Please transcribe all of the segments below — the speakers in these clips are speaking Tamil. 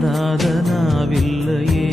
நாடாத நாவில்லையே.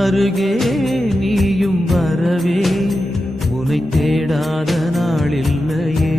அருகே நீயும் வரவே உனை தேடாத நாளில்லையே.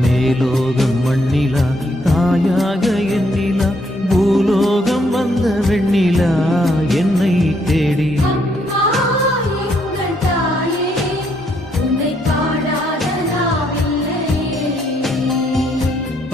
மேலோக வெண்ணிலா என்னை தேடி.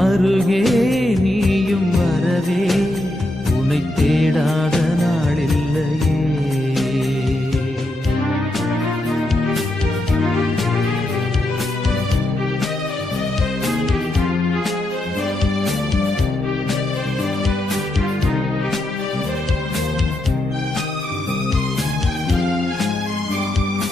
அருகே நீயும் வரவே உன்னை தேடாத நாளில்லையே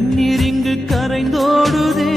கண்ணீர் இங்கு கரைந்தோடுதே.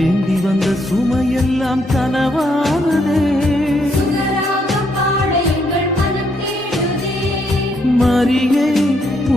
ஏந்தி வந்த சுமையெல்லாம் கனவானதே. மரியே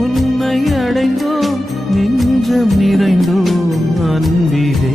உன்னை அடைந்தோம் நெஞ்சம் நிறைந்தோம் அன்பிலே.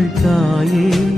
எங்கள் தாயே.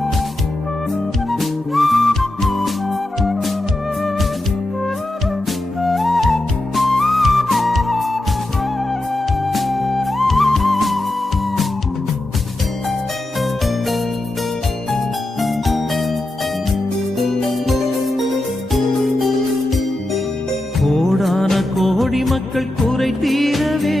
குறை தீரவே.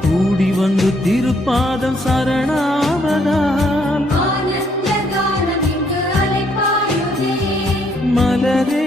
கூடி வந்து திருப்பாதம் சரணாவதால். மலரே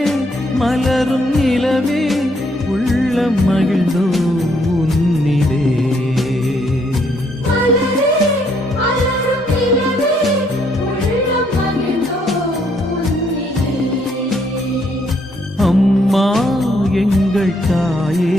மலரும் நிலவே உள்ளம் மகிழ்ந்தோம். அம்மா எங்கள் தாயே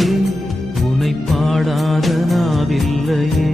உனை பாடாத நாவில்லையே.